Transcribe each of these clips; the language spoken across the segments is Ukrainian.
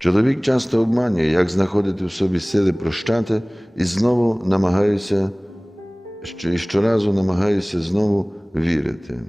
Чоловік часто обманює, як знаходити в собі сили прощати, і знову намагаюся, і щоразу намагаюся знову вірити.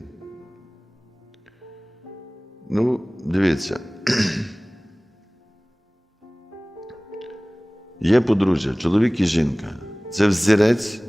Ну, дивіться. Є подружжя, чоловік і жінка. Це взірець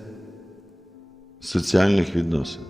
соціальних відносин.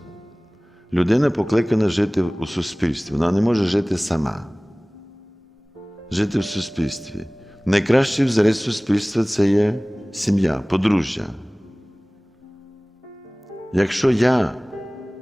Людина покликана жити у суспільстві. Вона не може жити сама. Жити в суспільстві. Найкращий взірець суспільства це є сім'я, подружжя. Якщо я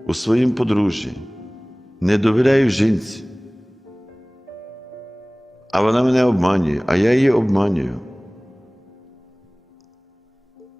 у своїм подружжі не довіряю жінці, а вона мене обманює, а я її обманюю.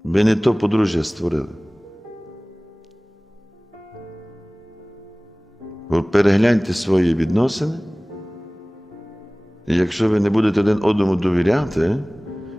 Ви не то подружжя створили. Перегляньте свої відносини. Якщо ви не будете один одному довіряти,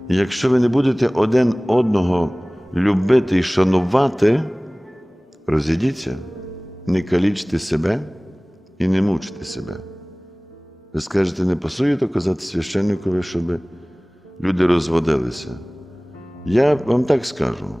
якщо ви не будете один одного любити і шанувати, розійдіться, не калічте себе і не мучте себе. Ви скажете, не пасує то казати священникові, щоб люди розводилися. Я вам так скажу.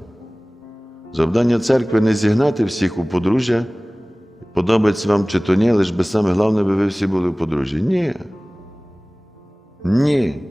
Завдання церкви не зігнати всіх у подружжя, подобається вам чи то ні, лише би саме головне, би ви всі були в подружжі. Ні. Ні.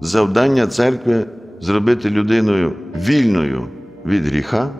Завдання церкви зробити людиною вільною від гріха,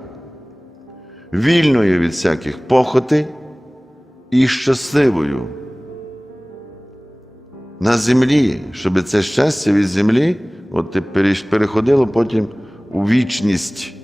вільною від всяких похотей і щасливою. На землі, щоб це щастя від землі от ти переходило потім у вічність.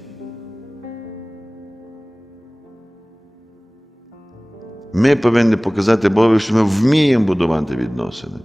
Ми повинні показати Богові, що ми вміємо будувати відносини.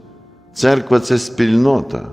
Церква це спільнота,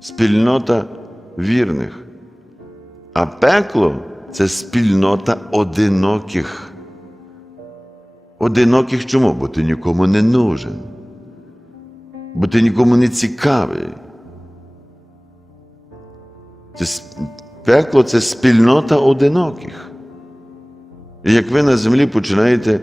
спільнота вірних. А пекло це спільнота одиноких. Одиноких чому? Бо ти нікому не нужен, бо ти нікому не цікавий. Це, пекло це спільнота одиноких. І як ви на землі починаєте,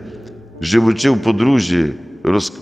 живучи в подружжі,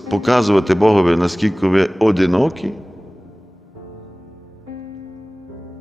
показувати Богові, наскільки ви одинокі,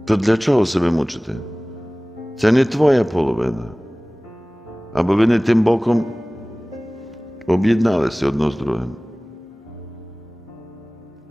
то для чого себе мучити? Це не твоя половина. Або ви не тим боком об'єдналися одно з другим.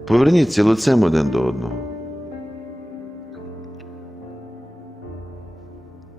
Поверніться лицем один до одного.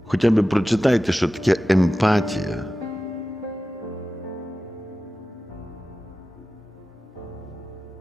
Хоча б прочитайте, що таке емпатія.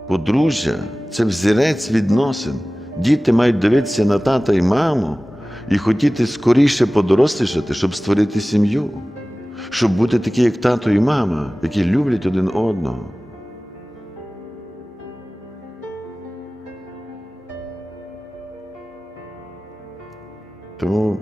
Подружжя це взірець відносин. Діти мають дивитися на тата і маму і хотіти скоріше подорослішати, щоб створити сім'ю, щоб бути такі, як тато і мама, які люблять один одного. Тому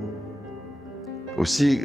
усі,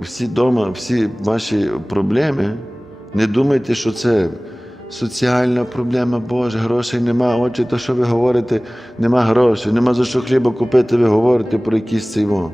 всі дома, всі ваші проблеми, не думайте, що це соціальна проблема, Боже, грошей нема, отче, то що ви говорите, нема грошей, нема за що хліба купити, ви говорите про якийсь цей во.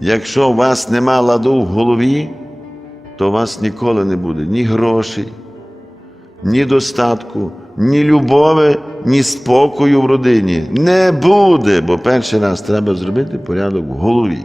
Якщо у вас нема ладу в голові, то у вас ніколи не буде ні грошей, ні достатку, ні любові, ні спокою в родині. Не буде, бо перший раз треба зробити порядок в голові.